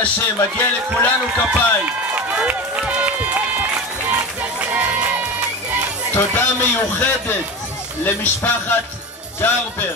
השם, מגיע לכולנו כפיים. תודה מיוחדת למשפחת גרבר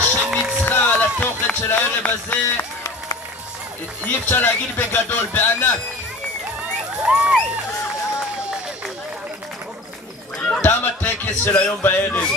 שניצחה על התוכן של הערב הזה אי אפשר להגיד בגדול, בענק. הטקס של היום בערב.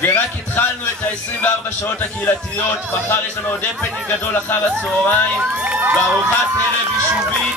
ורק התחלנו את ה-24 שעות הקהילתיות. מחר יש לנו עוד הפנינג גדול אחר הצהריים. וארוחת ערב יישובית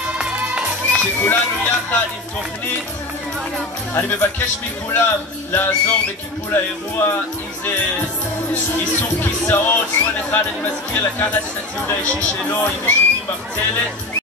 שכולנו יחד עם תוכנית. אני מבקש מכולם לעזור בקיפול האירוע, אם זה איסוף כיסאות, כל אחד אני מזכיר לקחת את הציוד האישי שלו עם אישורים מרצלת